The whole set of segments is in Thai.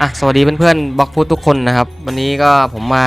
อะสวัสดีเพื่อนๆบล็อกฟูดทุกคนนะครับ วันนี้ก็ผมมา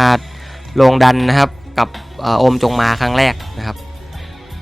ลงดันนะครับ กับเอ่อโอมจงมาครั้งแรกนะครับ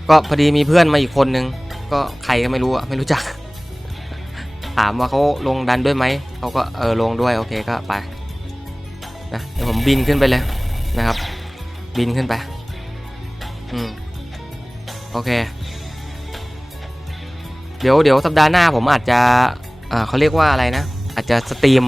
ก็พอดีมีเพื่อนมาอีกคนนึง ก็ใครก็ไม่รู้อะไม่รู้จัก ถามว่าเขาลงดันด้วยไหมเขาก็เออลงด้วยโอเคก็ไปนะเดี๋ยวผมบินขึ้นไปเลยนะครับ บินขึ้นไป อืมโอเค เดี๋ยวเดี๋ยวสัปดาห์หน้าผมอาจจะอ่าเขาเรียกว่าอะไรนะ อาจจะสตรีม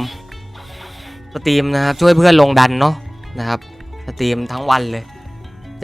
สตรีมนะครับช่วยเพื่อนลงดันเนาะนะครับสตรีมทั้งวันเลย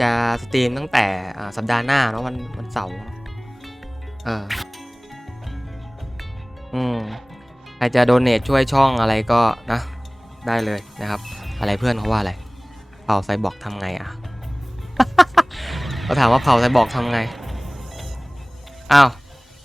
จะสตรีมตั้งแต่สัปดาห์หน้าเนาะวันวันเสาร์เอออืมใครจะโดเนทช่วยช่องอะไรก็นะได้เลยนะครับ อะไรเพื่อนเขาว่าอะไรเผาไซบอกทำไงอะเขาถามว่าเผาไซบอกทำไงอ้าว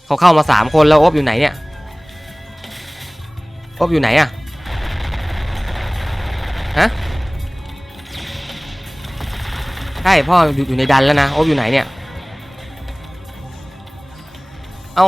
เขาเข้ามาสามคนแล้วอบอยู่ไหนเนี่ยอบอยู่ไหนอะ ฮะใช่พ่ออยู่อยู่ในดันแล้วนะอบอยู่ไหนเนี่ย เอ้า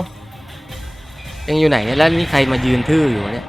ยังอยู่ไหนเนี่ยแล้วนี่ใครมายืนทื่ออยู่เนี่ย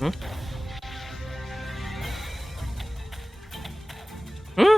หึหึ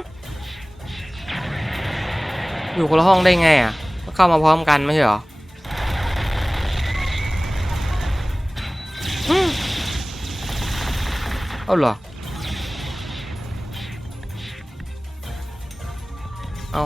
อยู่คนละห้องได้ไงอะก็เข้ามาพร้อมกันไม่ใช่หรอเอาเหรอ เอา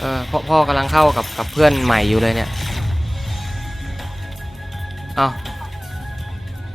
เออพ่อพ่อกำลังเข้ากับกับเพื่อนใหม่อยู่เลยเนี่ย เอา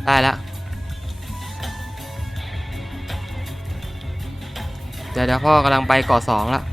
ได้แล้วเดี๋ยวเดี๋ยวพ่อกำลังไปเกาะสองล้ว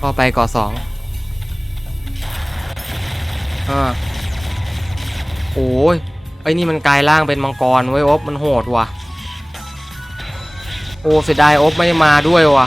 พ่อไปเกาะสองอ่า โอ้ยไอ้นี่มันกลายร่างเป็นมังกรเว้ยอบมันโหดว่ะ โอ้เสียดายอบไม่มาด้วยว่ะ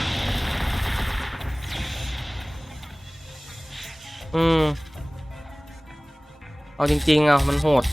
อืม เอาจริงๆอะมันโหด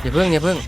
อย่าเพิ่งอย่าเพิ่ง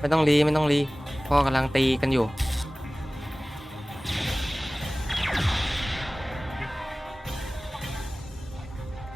ไม่ต้องรีไม่ต้องรีพ่อกำลังตีกันอยู่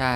ใช่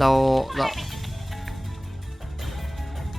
เราเรา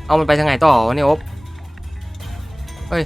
เอามันไปทางไหนต่อวะเนี่ยโอ๊บเฮ้ย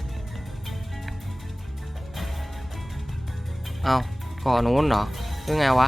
เอาก่อนู้นเหรอหรือไงวะ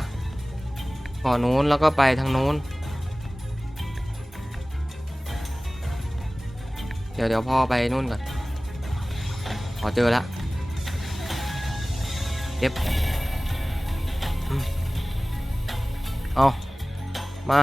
ก่อนู้นแล้วก็ไปทางนู้น เดี๋ยวเดี๋ยวพ่อไปนู่นก่อน ขอเจอละเก็บอืม เอามา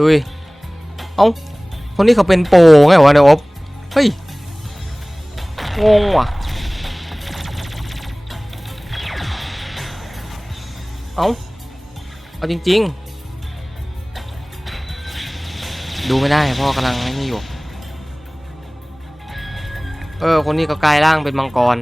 ลุย เอาคนนี้เขาเป็นโปรไงวะเนี่ยอบเฮ้ย งงว่ะ เอาเอาจริง ๆ ดูไม่ได้พ่อกำลังไอ้นี่อยู่ เออ คนนี้ก็กลายร่างเป็นมังกร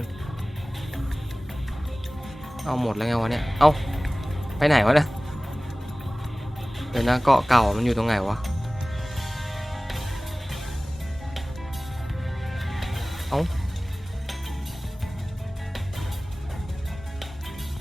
เอาหมดแล้วไงวะเนี่ย เอาไปไหนวะเนี่ย ดี๋ยวนะเกาะเก่ามันอยู่ตรงไหนวะ เอา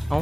เอา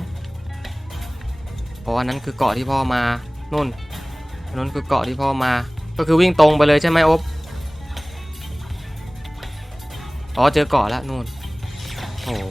เพราะอันนั้นคือเกาะที่พ่อมานู่นอันนั้นคือเกาะที่พ่อมา ก็คือวิ่งตรงไปเลยใช่ไหมอบอ๋อเจอเกาะแล้วนู่นโอ้โห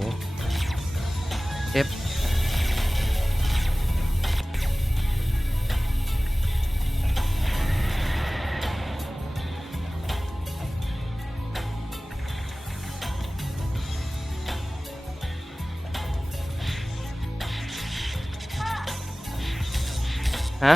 ฮะ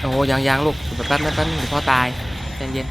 โอ้ยังยังลูกแป๊บแป๊บแป๊บเดี๋ยวพ่อตายใจเย็น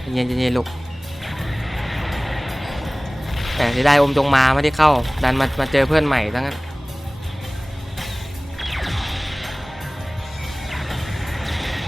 ใจเย็นใจเย็นลูกแต่เสียดายอมจงมาไม่ได้เข้า ดันมามาเจอเพื่อนใหม่ทั้งนั้น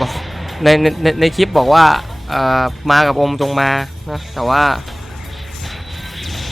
บอกในในในในคลิปบอกว่าเอ่อมากับอมจงมานะแต่ว่า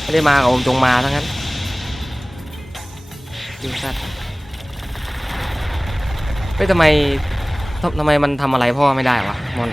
ไม่ได้มากับอมจงมาทั้งนั้น ดูสัตว์เฮ้ยทำไมทำทำไมมันทำอะไรพ่อไม่ได้วะมอน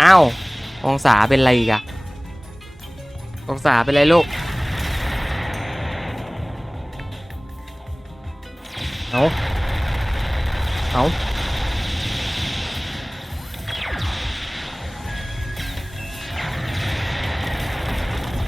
อ้าวองศาเป็นไรอีกอะองศาเป็นไรลูกเอาเอา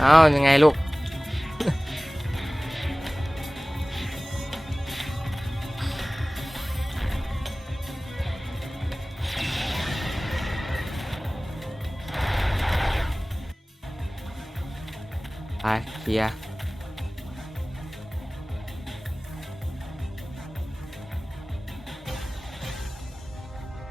เอายังไงลูก ไปเคลียร์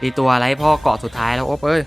ตีตัวอะไรพ่อเกาะสุดท้ายแล้วโอ๊บเอ้ย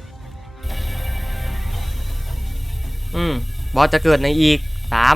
อืม บอสจะเกิดในอีกสาม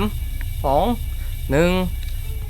สองหนึ่ง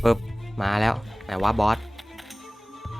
ปึ๊บมาแล้วไหนว่าบอส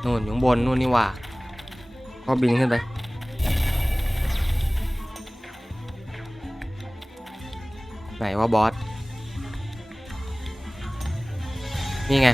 นู่นอยู่บนนู่นนี่ว่าก็บินขึ้นไปไหนว่าบอสนี่ไง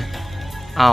เอา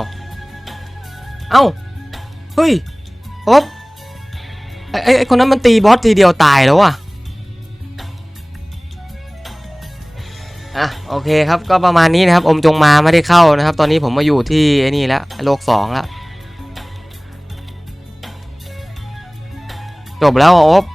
เอาเฮ้ยโอ๊บไอไอไอคนนั้นมันตีบอสทีเดียวตายแล้วว่ะ อะโอเคครับก็ประมาณนี้นะครับ อมจงมาไม่ได้เข้านะครับ ตอนนี้ผมมาอยู่ที่ไอ้นี่แล้วโลกสองแล้วจบแล้วอะโอ๊บ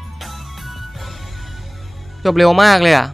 จบเร็วมากเลยอะ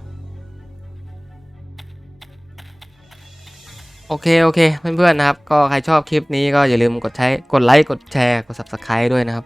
โอเค โอเค เพื่อนๆนะครับ ก็ใครชอบคลิปนี้ก็อย่าลืมกดใช้กดไลค์กดแชร์กด subscribe ด้วยนะครับ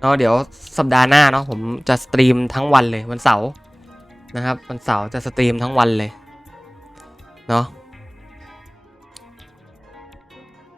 เนาะเดี๋ยวสัปดาห์หน้าเนาะผมจะสตรีมทั้งวันเลยวันเสาร์ นะครับวันเสาร์จะสตรีมทั้งวันเลย เนาะ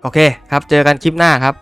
โอเคครับ เจอกันคลิปหน้าครับ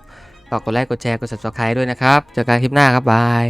ฝากกดไลค์ กดแชร์ กด subscribe ด้วยนะครับ เจอกันคลิปหน้าครับ บาย